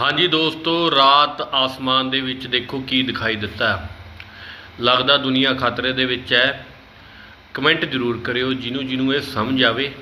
ਹਾਂਜੀ ਦੋਸਤੋ, ਰਾਤ ਆਸਮਾਨ ਦੇ ਵਿੱਚ ਦੇਖੋ ਕੀ ਦਿਖਾਈ ਦਿੱਤਾ। ਲੱਗਦਾ ਦੁਨੀਆ ਖਤਰੇ ਦੇ ਵਿੱਚ ਹੈ। ਕਮੈਂਟ ਜ਼ਰੂਰ ਕਰਿਓ, ਜਿਹਨੂੰ ਜਿਹਨੂੰ ਇਹ ਸਮਝ ਆਵੇ।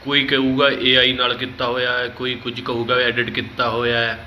ਕੋਈ ਕਹੂਗਾ AI ਨਾਲ ਕੀਤਾ ਹੋਇਆ ਹੈ, ਕੋਈ ਕੁਝ ਕਹੂਗਾ ਐਡਿਟ ਕੀਤਾ ਹੋਇਆ ਹੈ।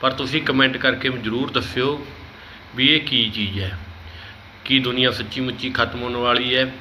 ਪਰ ਤੁਸੀਂ ਕਮੈਂਟ ਕਰਕੇ ਜ਼ਰੂਰ ਦੱਸਿਓ ਵੀ ਇਹ ਕੀ ਚੀਜ਼ ਹੈ। ਕੀ ਦੁਨੀਆ ਸੱਚੀ ਮੁੱਚੀ ਖਤਮ ਹੋਣ ਵਾਲੀ ਹੈ?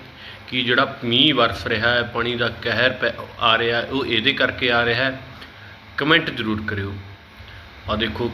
ਕੀ ਜਿਹੜਾ ਮੀਂਹ ਵਰਸ ਰਿਹਾ ਹੈ, ਪਾਣੀ ਦਾ ਕਹਿਰ ਪੈ- ਆ ਰਿਹਾ ਉਹ ਇਹਦੇ ਕਰਕੇ ਆ ਰਿਹਾ ਹੈ? ਕਮੈਂਟ ਜ਼ਰੂਰ ਕਰਿਓ। ਆ ਦੇਖੋ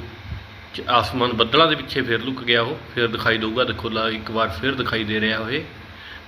ਆਸਮਾਨ ਬੱਦਲਾਂ ਦੇ ਪਿੱਛੇ ਫਿਰ ਲੁਕ ਗਿਆ ਉਹ, ਫਿਰ ਦਿਖਾਈ ਦਊਗਾ, ਦੇਖੋ ਲਾ ਇੱਕ ਵਾਰ ਫਿਰ ਦਿਖਾਈ ਦੇ ਰਿਹਾ ਉਹ ਇਹ।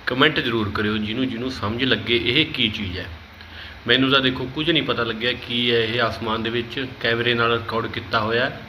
ਕਮੈਂਟ ਜ਼ਰੂਰ ਕਰਿਓ, ਜਿਹਨੂੰ ਜਿਹਨੂੰ ਸਮਝ ਲੱਗੇ ਇਹ ਕੀ ਚੀਜ਼ ਹੈ। ਮੈਨੂੰ ਤਾਂ ਦੇਖੋ ਕੁਝ ਨਹੀਂ ਪਤਾ ਲੱਗਿਆ ਕੀ ਹੈ ਇਹ ਆਸਮਾਨ ਦੇ ਵਿੱਚ, ਕੈਮਰੇ ਨਾਲ ਰਿਕਾਰਡ ਕੀਤਾ ਹੋਇਆ ਹੈ।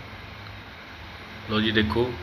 ਲਓ ਜੀ ਦੇਖੋ,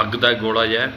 ਅੱਗ ਦਾ ਗੋਲਾ ਜਿਹਾ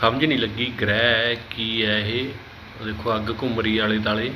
ਸਮਝ ਨਹੀਂ ਲੱਗੀ, ਗ੍ਰਹਿ ਹੈ, ਕੀ ਹੈ ਇਹ। ਦੇਖੋ, ਅੱਗ ਘੁੰਮ ਰਹੀ ਆਲੇ ਦਾਲੇ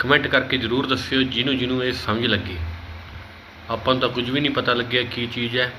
ਕਮੈਂਟ ਕਰਕੇ ਜ਼ਰੂਰ ਦੱਸਿਓ ਜਿਹਨੂੰ ਜਿਹਨੂੰ ਇਹ ਸਮਝ ਲੱਗੇ। ਆਪਾਂ ਨੂੰ ਤਾਂ ਕੁਝ ਵੀ ਨਹੀਂ ਪਤਾ ਲੱਗਿਆ ਕੀ ਚੀਜ਼ ਹੈ।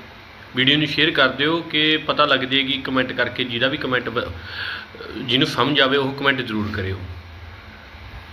ਵੀਡੀਓ ਨੂੰ ਸ਼ੇਅਰ ਕਰ ਦਿਓ ਕਿ ਪਤਾ ਲੱਗ ਜਾਏਗੀ ਕਮੈਂਟ ਕਰਕੇ ਜਿਹਦਾ ਵੀ ਕਮੈਂਟ ਜਿਹਨੂੰ ਸਮਝ ਆਵੇ ਉਹ ਕਮੈਂਟ ਜ਼ਰੂਰ ਕਰਿਓ।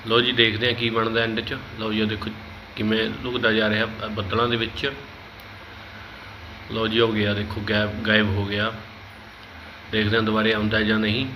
ਲਓ ਜੀ, ਦੇਖਦੇ ਹਾਂ ਕੀ ਬਣਦਾ ਐਂਡ 'ਚ। ਲਓ ਜੀ, ਆਹ ਦੇਖੋ ਕਿਵੇਂ ਲੁਕਦਾ ਜਾ ਰਿਹਾ ਬੱਦਲਾਂ ਦੇ ਵਿੱਚ। ਲਓ ਜੀ, ਹੋ ਗਿਆ, ਦੇਖੋ ਗਾਇਬ ਗਾਇਬ ਹੋ ਗਿਆ। ਦੇਖਦੇ ਹਾਂ ਦੁਬਾਰੇ ਆਉਂਦਾ ਜਾਂ ਨਹੀਂ।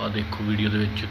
ਆ ਦੇਖੋ ਵੀਡੀਓ ਦੇ ਵਿੱਚ।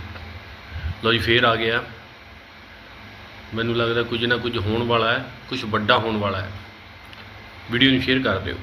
ਲਓ ਜੀ, ਫੇਰ ਆ ਗਿਆ। ਮੈਨੂੰ ਲੱਗਦਾ ਕੁਝ ਨਾ ਕੁਝ ਹੋਣ ਵਾਲਾ ਹੈ, ਕੁਝ ਵੱਡਾ ਹੋਣ ਵਾਲਾ ਹੈ। ਵੀਡੀਓ ਨੂੰ ਸ਼ੇਅਰ ਕਰ ਦਿਓ।